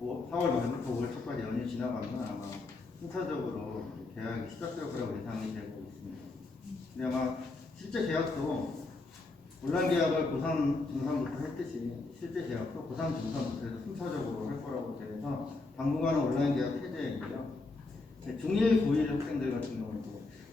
4월 말부터 5월 초까지 연휴 지나가면 아마 순차적으로 계약이 시작될 거라고 예상이 되고 있습니다. 근데 아마 실제 계약도 온라인 계약을 고3, 중3부터 했듯이 실제 계약도 고3, 중3부터 해서 순차적으로 할 거라고 돼서 당분간은 온라인 계약 해제이고요. 중1, 고1 학생들 같은 경우는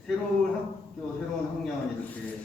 새로운 학교, 새로운 학년 이렇게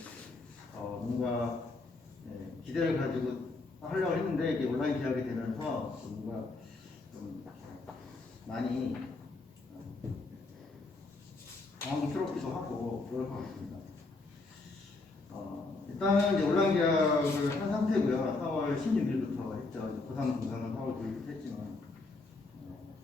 어, 뭔가 예, 기대를 가지고 하려고 했는데 이게 온라인 계약이 되면서 뭔가 좀 많이 어, 당황스럽기도 하고 그럴 것 같습니다. 어, 일단은 이제 온라인 계약을 한 상태고요. 4월 16일부터 했죠. 고3 중3은 4월 9일부터 했지만 어,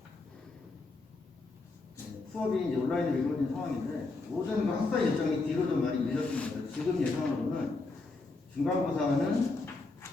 네, 수업이 이제 온라인으로 이루어진 상황인데 모든 그 학사 일정이 뒤로 좀 많이 밀렸습니다. 지금 예상으로는 중간고사는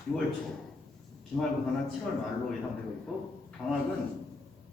6월 초, 기말고사는 7월 말로 예상되고 있고 방학은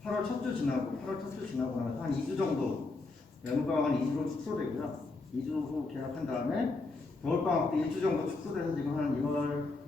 8월 첫 주 지나고 8월 첫 주 지나고 나서 한 2주 정도 연방학은 2주로 축소되고요. 2주 후 계약한 다음에 겨울방학 때 1주 정도 축소돼서 지금 한 2월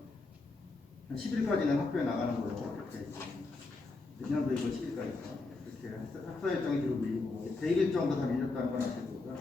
한 10일까지는 학교에 나가는 걸로 이렇게 내년도 이거 10일까지 이렇게 학사 일정이 뒤로 밀리고 대일 일정도 다 밀렸다는 건 아시고요.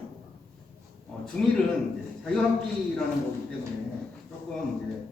어, 중1은 이제 자유학기라는 거기 때문에 조금 이제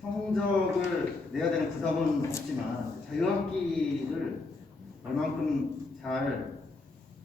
성적을 내야 되는 부담은 없지만 자유학기를 얼만큼 잘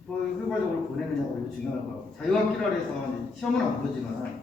효- 효과적으로 보내느냐가 중요할 것 같고 자유학기라 해서 시험은 안 보지만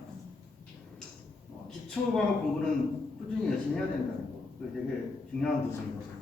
어, 기초 과목 공부는 꾸준히 열심히 해야 된다는 거 그게 되게 중요한 부분이거든요.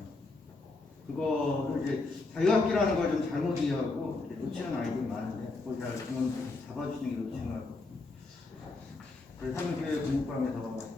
그거를 이제 자유학기라는 걸 좀 잘못 이해하고 놓치는 아이들이 많은데 그걸 잘 부모님 잡아주시는 게더 중요할 것 같아요. 저희 삼교회 공부방에서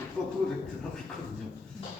그 수업 프로젝트를 하고 있거든요.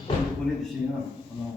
그거 보내주시면 아마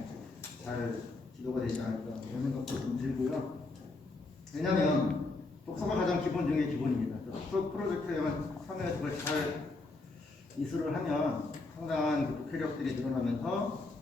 잘 지도가 되지 않을까 이런 생각도 좀 들고요. 왜냐하면 독서가 가장 기본 중에 기본입니다. 수업 프로젝트에만 참여해서 그걸 잘 이수를 하면 상당한 그 독해력들이 늘어나면서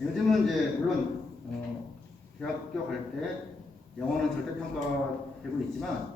요즘은 이제 물론 어, 대학교 갈 때 영어는 절대 평가되고 있지만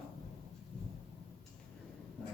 어,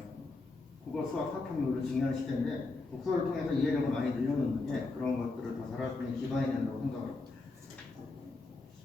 국어, 수학, 사탐으로 중요한 시대인데 독서를 통해서 이해력을 많이 늘려놓는 게 그런 것들을 더 잘할 수 있는 기반이 된다고 생각합니다.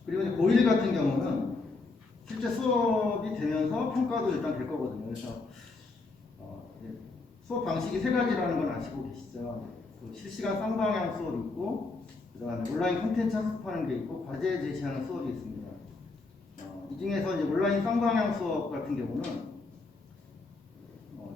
그리고 이제 고1 같은 경우는 실제 수업이 되면서 평가도 일단 될 거거든요. 그래서 어, 수업 방식이 세 가지라는 건 아시고 계시죠? 그 실시간 쌍방향 수업이 있고 그다음에 온라인 콘텐츠 학습하는 게 있고 과제 제시하는 수업이 있습니다. 어, 이 중에서 이제 온라인 쌍방향 수업 같은 경우는 어,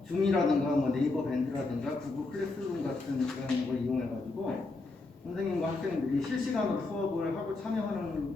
줌이라든가 뭐 네이버 밴드라든가 구글 클래스룸 같은 그런 걸 이용해가지고 선생님과 학생들이 실시간으로 수업을 하고 참여하는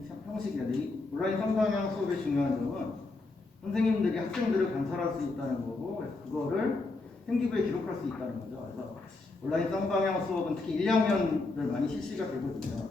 이 온라인 쌍방향 수업의 중요한 점은 선생님들이 학생들을 관찰할 수 있다는 거고 그거를 생기부에 기록할 수 있다는 거죠. 그래서 온라인 쌍방향 수업은 특히 1, 2학년들 많이 실시가 되거든요.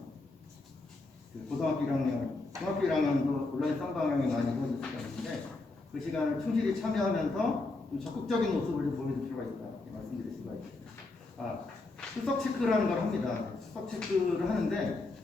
그 고등학교 1학년, 중학교 1학년도 온라인 쌍방향이 많이 수가 있는데 그 시간을 충실히 참여하면서 좀 적극적인 모습을 좀 보여줄 필요가 있다 이렇게 말씀드릴 수가 있습니다. 아, 출석 체크라는 걸 합니다. 출석 체크를 하는데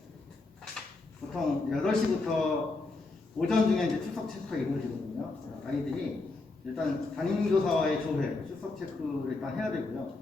보통 8시부터 오전 중에 이제 출석 체크가 이루어지거든요. 아이들이 일단 담임교사와의 조회, 출석 체크를 일단 해야 되고요.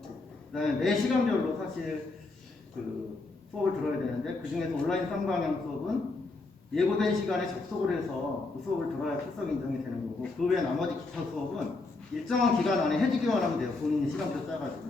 그다음에 매 시간별로 사실 그 수업을 들어야 되는데 그 중에서 온라인 쌍방향 수업은 예고된 시간에 접속을 해서 그 수업을 들어야 출석 인정이 되는 거고 그 외에 나머지 기타 수업은 일정한 기간 안에 해주기만 하면 돼요. 본인이 시간표 짜가지고.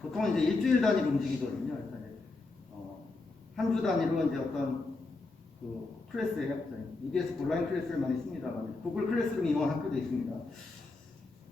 보통 이제 일주일 단위로 움직이거든요. 이제 어, 한 주 단위로 이제 어떤 그 클래스에 EBS 온라인 클래스를 많이 씁니다만 구글 클래스룸 이용한 학교도 있습니다.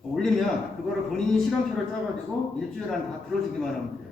올리면 그거를 본인이 시간표를 짜가지고 일주일 안에 다 들어주기만 하면 돼요.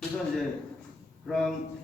그래서 이제 그런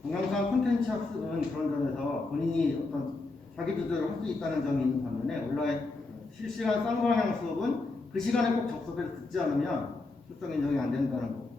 동영상 콘텐츠 학습은 그런 점에서 본인이 어떤 자기 주도를 할수 있다는 점이 있는 반면에 온라인 실시간 쌍방향 수업은 그 시간에 꼭 접속해서 듣지 않으면 출석 인정이 안 된다는 거.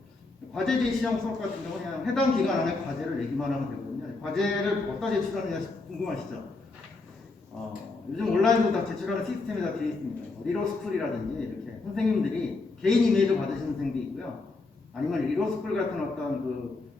과제 제시형 수업 같은 경우는 그냥 해당 기간 안에 과제를 내기만 하면 되거든요. 과제를 어디다 제출하느냐 궁금하시죠? 어, 요즘 온라인으로 다 제출하는 시스템이 다 되어 있습니다. 리로스쿨이라든지 이렇게 선생님들이 개인 이메일을 받으시는 선생님도 있고요. 아니면 리로스쿨 같은 어떤 그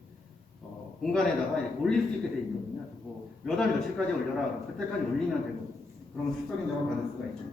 어, 공간에다가 올릴 수 있게 되어 있거든요. 뭐몇월 며칠까지 올려라. 그때까지 올리면 되고 그러면 출석 인정을 받을 수가 있죠.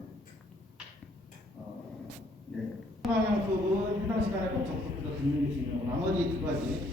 어, 네. 방향 수업은 해당 시간에 꼭 접속해서 듣는 게 중요하고 나머지 두 가지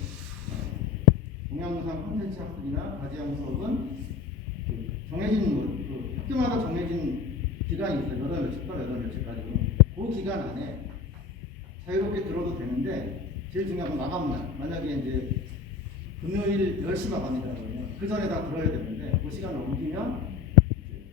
어, 동영상 콘텐츠 학습이나 과제형 수업은 그 정해진 뭐, 그 학교마다 정해진 기간이 있어요. 몇월 며칠부터 몇월 며칠까지. 그 기간 안에 자유롭게 들어도 되는데 제일 중요한 건 마감날. 만약에 이제 금요일 10시 마감이다 그러면 그 전에 다 들어야 되는데 그 시간을 옮기면 이제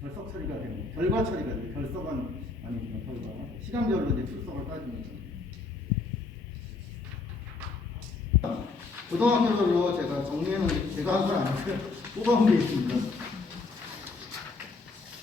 결석 처리가 되고 결과 처리가 되고 결석은 아니면 결과 시간별로 이제 출석을 따지는 거죠. 고등학교별로 제가 정리해놓은 게 제가 한 건 아니고요. 뽑아온 게 있습니다.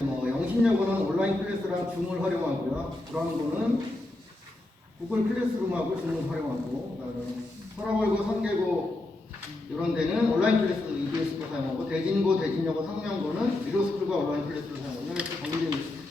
뭐 영신여고는 온라인 클래스랑 줌을 활용하고요. 불안고는 구글 클래스룸하고 줌을 활용하고 그다음에 서라벌고 성계고 이런 데는 온라인 클래스 EBS도 사용하고 대진고, 대진여고, 상명고는 미로스쿨과 온라인 클래스를 사용하고 이렇게 정리되어 있습니다.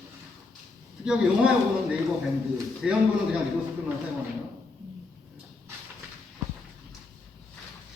특이하게 영화여고는 네이버 밴드, 재연고는 그냥 미로스쿨만 사용하네요.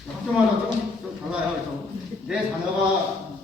학교마다 조금씩 좀 달라요. 그래서 내 자녀가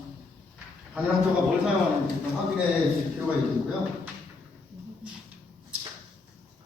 가는 학교가 뭘 사용하는지 좀 확인해 주실 필요가 있겠고요.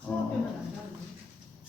어,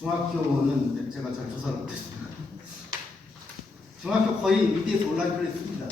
중학교는 제가 잘 조사를 못했습니다. 중학교 거의 EBS 온라인 클래스입니다.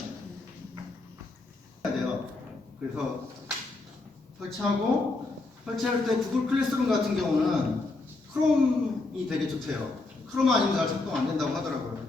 해야 돼요. 그래서 설치하고 설치할 때 구글 클래스룸 같은 경우는 크롬이 되게 좋대요. 크롬 아니면 잘 작동 안 된다고 하더라고요.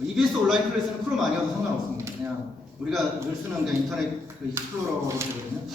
EBS 온라인 클래스는 크롬 아니어도 상관없습니다. 그냥 우리가 늘 쓰는 그냥 인터넷 그 익스플로러로 되거든요.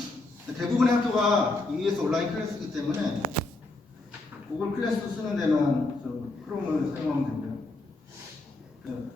대부분의 학교가 EBS 온라인 클래스이기 때문에 구글 클래스 쓰는 데만 저 크롬을 사용하면 됩니다. 그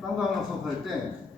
쌍방향 수업할 때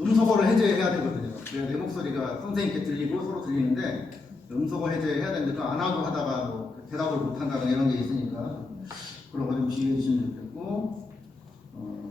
음소거를 해제해야 되거든요. 그래야 내 목소리가 선생님께 들리고 서로 들리는데 음소거 해제해야 되는데 그안 하고 하다가 뭐 대답을 못 한다든가 이런 게 있으니까 그런 거 좀 주의해 주시면 좋겠고 어,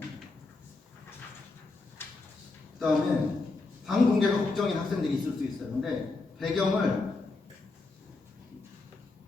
그 다음에 방 공개가 걱정인 학생들이 있을 수 있어요. 근데 배경을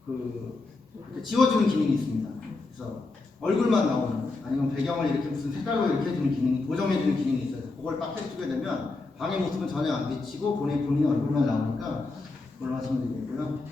그 지워주는 기능이 있습니다. 그래서 얼굴만 나오는 아니면 배경을 이렇게 무슨 색깔로 이렇게 해주는 기능이 고정해주는 기능이 있어요. 그걸 딱 해주게 되면 방의 모습은 전혀 안 비치고 본인 본인 얼굴만 나오니까 그걸로 하시면 되겠고요.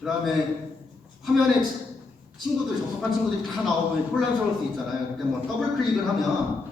그 다음에 화면에 치- 친구들 접속한 친구들이 다 나오면 혼란스러울 수 있잖아요. 그때 뭐 더블 클릭을 하면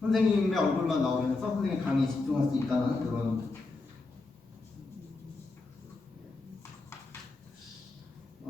선생님의 얼굴만 나오면서 선생님 강의에 집중할 수 있다는 그런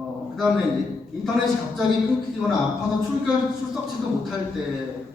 어, 그 다음에 인터넷이 갑자기 끊기거나 아파서 출결, 출석지도 못할 때,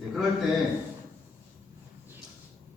예, 그럴 때,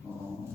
어,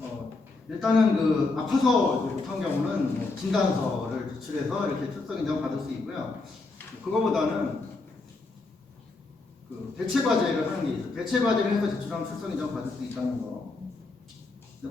어, 일단은 그 아파서 못한 경우는 뭐 진단서를 제출해서 이렇게 출석 인정 받을 수 있고요. 그거보다는 그 대체 과제를 하는 게 있어요. 대체 과제를 해서 제출하면 출석 인정 받을 수 있다는 거.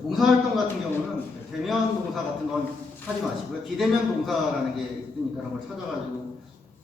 봉사활동 같은 경우는 대면 봉사 같은 건 하지 마시고요. 비대면 봉사라는 게 있으니까 그런 걸 찾아가지고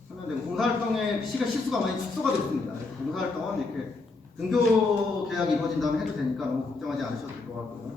하면 되고 봉사활동의 시가 실수가 많이 축소가 됐습니다. 봉사활동은 이렇게 등교 계약이 이루어진 다음에 해도 되니까 너무 걱정하지 않으셔도 될 것 같고요.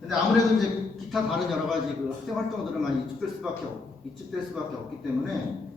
근데 아무래도 이제 기타 다른 여러 가지 그 학생 활동들은 많이 위축될 수밖에 없, 수밖에 없기 때문에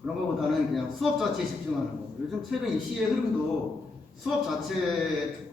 그런 것보다는 그냥 수업 자체에 집중하는 거. 요즘 최근 이 시의 흐름도 수업 자체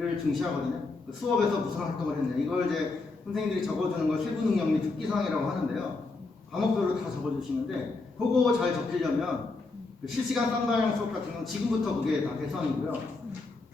를 중시하거든요. 그 수업에서 무슨 활동을 했냐. 이걸 이제 선생님들이 적어주는 걸 세부 능력 및 특기사항이라고 하는데요. 과목별로 다 적어주시는데 그거 잘 적히려면 그 실시간 쌍방향 수업 같은 건 지금부터 그게 다 대상이고요.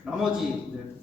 나머지 이제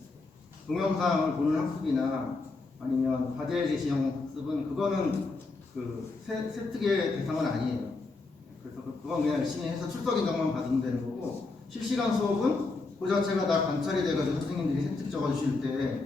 동영상을 보는 학습이나 아니면 과제 제시형 학습은 그거는 그 세, 세특의 대상은 아니에요. 그래서 그- 그건 그냥 열심히 해서 출석 인정만 받으면 되는 거고 실시간 수업은 그 자체가 다 관찰이 돼가지고 선생님들이 세특 적어주실 때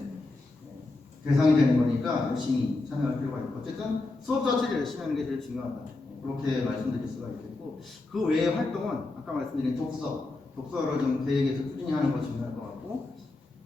대상이 되는 거니까 열심히 참여할 필요가 있고 어쨌든 수업 자체를 열심히 하는 게 제일 중요하다 그렇게 말씀드릴 수가 있겠고 그 외의 활동은 아까 말씀드린 독서 독서를 좀 계획에서 꾸준히 하는 거 중요할 것 같고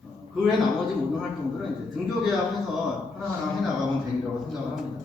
어, 그 외 나머지 모든 활동들은 이제 등교 계약해서 하나하나 해나가면 되리라고 생각을 합니다.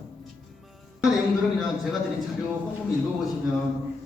그 내용들은 그냥 제가 드린 자료 꼼꼼히 읽어보시면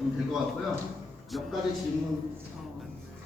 좀 될 것 같고요. 몇 가지 질문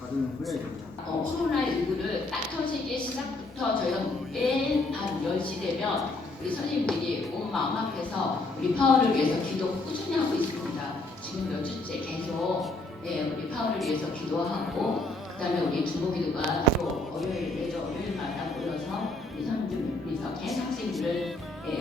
받은 후에 어, 코로나19를 딱 터지기 시작부터 저희가 맨밤 10시 되면 우리 선생님들이 온 마음 앞에서 우리 파워를 위해서 기도 꾸준히 하고 있습니다. 지금 몇 주째 계속 예, 우리 파워를 위해서 기도하고 그 다음에 우리 중보기도가 또 월요일 매주 월요일마다 모여서 우리 선생님들께서 계속 학생들을 예,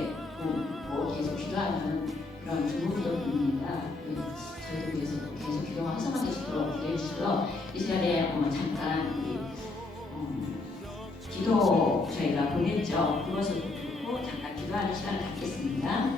뭐, 뭐 계속 기도하는 그런 중보기도입니다. 예, 저희를 위해서 계속 기도가 활성화될 수 있도록 기도해 주시고요. 이 시간에 어, 잠깐 우리 음, 기도 저희가 보냈죠. 그것을 듣고 잠깐 기도하는 시간을 갖겠습니다.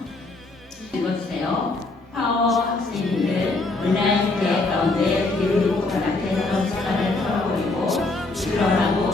읽어주세요. 파워 학생님들 온라인 대학 가운데 기울고 앞에서 시간을 털어버리고 일어나고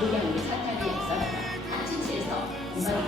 그냥 우리 다 치치해서 엄마를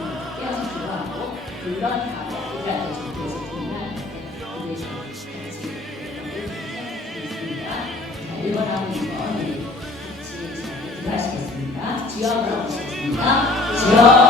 깨어서 기도하고 그런 다음에 우리한테 좀 그래서 중요한 우리 같이 생각드리겠습니다. 자, 1번 하고 2번 우리 같이 기도하시겠습니다. 주여 부르시겠습니다. 주여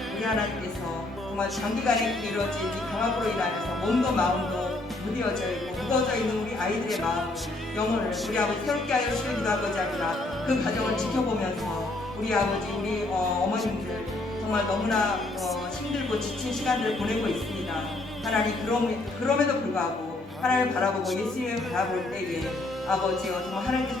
우리 하나님께서 정말 장기간에 길어진 이 강압으로 인하여서 몸도 마음도 무뎌져 있고 무거워져 있는 우리 아이들의 마음, 영혼을 우리 아버지 새롭게 하여 주시기도 아버지 합니다. 그 과정을 지켜보면서 우리 아버지, 우리 어, 머님들 정말 너무나 어, 힘들고 지친 시간들을 보내고 있습니다. 하나님 그럼, 그럼에도 불구하고 하나님을 바라보고 예수님을 바라볼 때에 아버지여 정말 하나님께서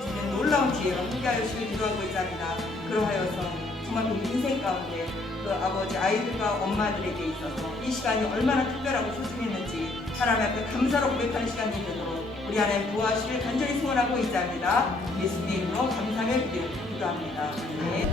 주는 놀라운 기회로 함께하여 주시길 기도 하고 있습니다. 그러하여서 정말 그 인생 가운데 그 아버지 아이들과 엄마들에게 있어서 이 시간이 얼마나 특별하고 소중했는지 하나님 앞에 감사로 고백하는 시간이 되도록 우리 하나님 도와주시길 간절히 소원하고 있습니다. 예수님 이름으로 감사를 기도합니다. 네.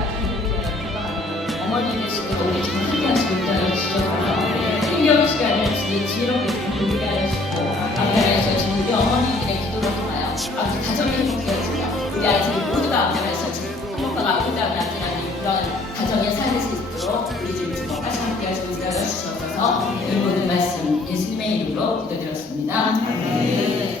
어머니 되시고 우리 함께하시고 있다는 주셔서 생명 시간을 지혜롭게 보게 하시고 앞에서 우리 어머니들의 기도를 통하여 아버지 가정이 행복해지며 우리 아이들이 모두가 앞에서 행복하고 아름다운 아들아 니 그런 가정에 살릴 수 있도록 우리 주님 다시 함께 하시고 있다는 주셔서 이 모든 말씀 예수님의 이름으로 기도드렸습니다. 아멘.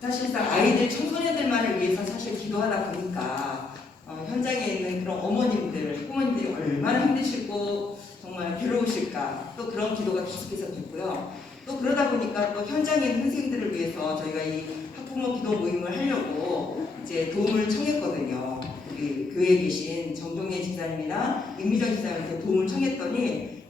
사실상 아이들 청소년들만을 위해서 사실 기도하다 보니까 어, 현장에 있는 그런 어머님들, 부모님들이 얼마나 힘드실고 정말 괴로우실까 또 그런 기도가 계속해서 됐고요. 또 그러다 보니까 또 현장에 있는 선생님들을 위해서 저희가 이 학부모 기도 모임을 하려고 이제 도움을 청했거든요. 우리 교회에 계신 정동예 지사님이나 임미정 지사님한테 도움을 청했더니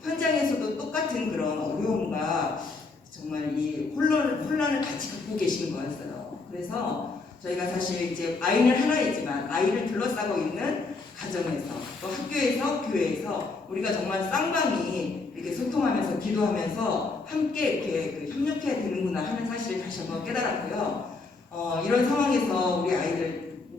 현장에서도 똑같은 그런 어려움과 정말 이 혼란, 혼란을 같이 갖고 계시는 거였어요. 그래서 저희가 사실 이제 아이는 하나이지만 아이를 둘러싸고 있는 가정에서 또 학교에서 교회에서 우리가 정말 쌍방이 이렇게 소통하면서 기도하면서 함께 이렇게 그 협력해야 되는구나 하는 사실을 다시 한번 깨달았고요. 어, 이런 상황에서 우리 아이들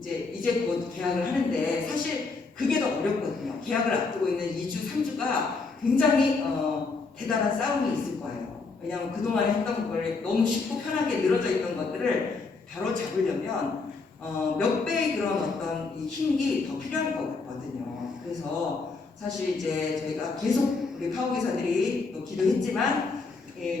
이제 이제 곧 계약을 하는데 사실 그게 더 어렵거든요. 계약을 앞두고 있는 2주, 3주가 굉장히 어, 대단한 싸움이 있을 거예요. 왜냐하면 그동안에 했던 걸 너무 쉽고 편하게 늘어져 있던 것들을 바로 잡으려면 어, 몇 배의 그런 어떤 이 힘이 더 필요할 거거든요. 그래서 사실 이제 저희가 계속 우리 파워 기사들이 또 기도했지만 예,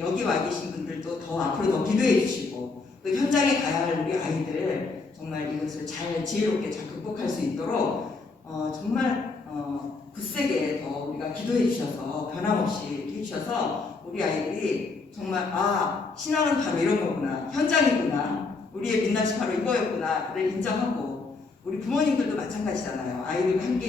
여기 와 계신 분들도 더 앞으로 더 기도해 주시고 또 현장에 가야 할 우리 아이들 정말 이것을 잘 지혜롭게 잘 극복할 수 있도록 어, 정말 어, 굳세게 더 우리가 기도해 주셔서 변함없이 해주셔서 우리 아이들이 정말 아 신앙은 바로 이런 거구나. 현장이구나. 우리의 민낯이 바로 이거였구나를 인정하고 우리 부모님들도 마찬가지잖아요. 아이들과 함께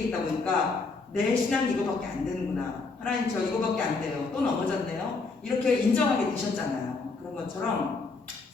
있다 보니까 내 신앙이 이거밖에 안 되는구나. 하나님 저 이거밖에 안 돼요. 또 넘어졌네요. 이렇게 인정하게 되셨잖아요. 그런 것처럼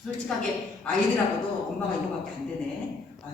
솔직하게 아이들하고도 엄마가 이거밖에 안 되네 아,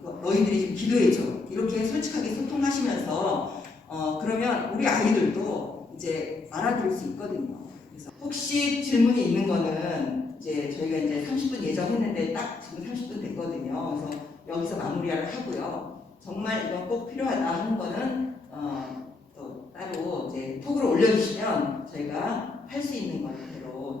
너희들이 좀 기도해줘 이렇게 솔직하게 소통하시면서 어, 그러면 우리 아이들도 이제 알아들을 수 있거든요 그래서 혹시 질문이 있는 거는 이제 저희가 이제 30분 예정했는데 딱 지금 30분 됐거든요. 그래서 여기서 마무리를 하고요. 정말 이건 꼭 필요하다 하는 거는 어, 또 따로 이제 톡으로 올려주시면 저희가 할 수 있는 것대로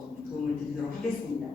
좀 도움을 드리도록 하겠습니다.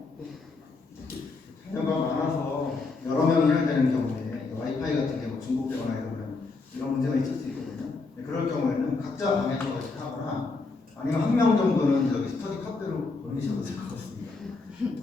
자녀가 많아서 여러 명이 해야 되는 경우에 와이파이 같은 경우 중복되거나 이러면 이런 문제가 있을 수 있거든요. 네, 그럴 경우에는 각자 방에서 같이 하거나 아니면 한 명 정도는 저기 스터디 카페로 보내셔도 될 것 같습니다.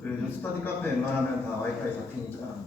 그래서 스터디 카페 웬만하면 다 와이파이 잡히니까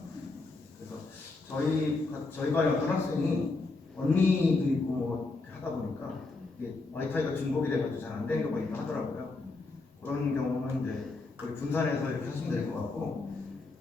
그래서 저희 저희 반에 어떤 학생이 언니도 있고 뭐 하다 보니까 와이파이가 중복이 돼가지고 잘 안 되는 경우가 있다 하더라고요. 그런 경우는 이제 분산해서 이렇게 하시면 될 것 같고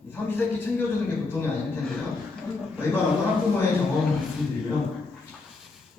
이 삼시세끼 챙겨주는 게 보통이 아닐 텐데요. 어떤 학부모의 경험을 말씀드리면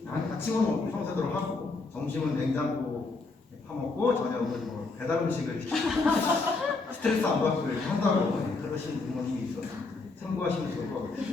아- 아침은 평소대로 하고 점심은 냉장고 파먹고 저녁은 뭐 배달 음식을 스트레스 안 받고 이렇게 한다고 그러신 부모님이 있어서 참고하시면 좋을 것 같아요.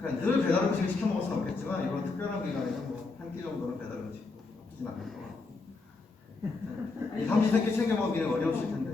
그러니까 늘 배달 음식을 시켜 먹을 수는 없겠지만 이번 특별한 기간에는 뭐한 끼 정도는 배달 음식 먹진 않을 것 같고. 이 삼시세끼 챙겨 먹기는 어려우실 텐데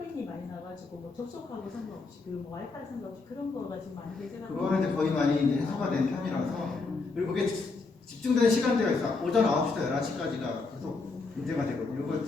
버퍼링이 많이 나가지고 뭐 접속하고 상관없이 그뭐 와이파이 상관없이 그런 거가 지금 많이 되잖아요. 그거는 이제 거의 많이 이제 해소가 된 편이라서 그리고 그게 지- 집중되는 시간대가 있어 오전 9시부터 11시까지가 계속 문제가 되거든요. 그,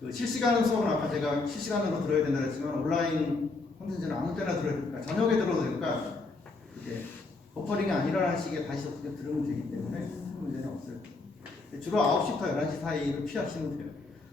그 실시간 수업은 아까 제가 실시간으로 들어야 된다 했지만 온라인 콘텐츠는 아무 때나 들어야 되니까 저녁에 들어도 되니까 이게 버퍼링이 안 일어나는 시기에 다시 어떻게 들으면 되기 때문에 큰 문제는 없어요. 주로 9시부터 11시 사이를 피하시면 돼요.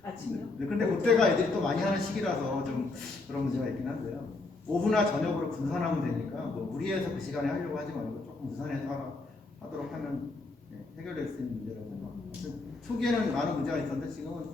아침이요? 네, 근데 그때가 애들이 또 많이 하는 시기라서 좀 그런 문제가 있긴 한데요. 오후나 저녁으로 분산하면 되니까 뭐 무리해서 그 시간에 하려고 하지 말고 조금 분산해서 하라, 하도록 하면 네, 해결될 수 있는 문제라고 생각합니다. 초기에는 많은 문제가 있었는데 지금은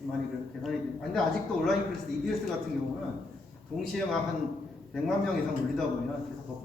많이 그 개선이 돼. 아, 근데 아직도 온라인 클래스 EBS 같은 경우는 동시에 막 한 100만 명 이상 올리다 보면 계속 하더라고요.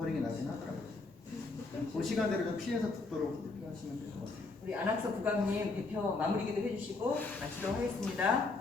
그 시간대를 좀 피해서 듣도록 그렇게 하시면 될 것 같아요. 우리 안학서 부감님 대표 마무리 기도 해주시고 마치도록 하겠습니다.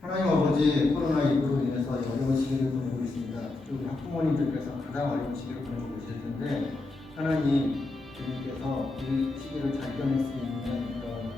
하나님 아버지 코로나19로 인해서 어려운 시기를 보내고 있습니다. 그리고 학부모님들께서 가장 어려운 시기를 보내고 계실 텐데 하나님 주님께서 이 시기를 잘 견딜 수 있는 그런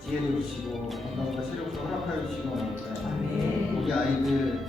지혜도 주시고 건강과 체력도 허락하여 주시고. 우리 아이들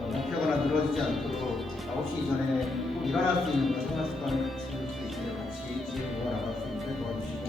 어, 넘겨거나 늘어지지 않도록 9시 이전에 꼭 일어날 수 있는 그런 생활 습관을 같이 들을 수 있게 같이 지혜 모아 나갈 수 있게 도와주시고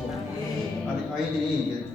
아이- 아이들이 이제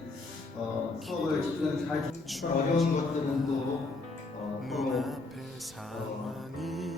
어, 수업을 집중해서 잘 듣- 어려운 것들은 또 어, 서로 어,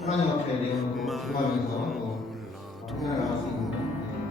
하나님 앞에 내어놓고 기도하면서 또 확인해 나갈 수 있는 네,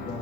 그런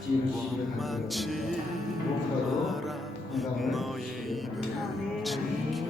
지혜를 주시기를 간절히 무엇보다도 건강을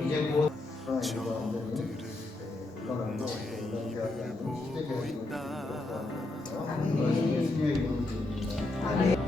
이제 곧 코로나19가 완전히 네, 보고 있다. 예수님의 아멘.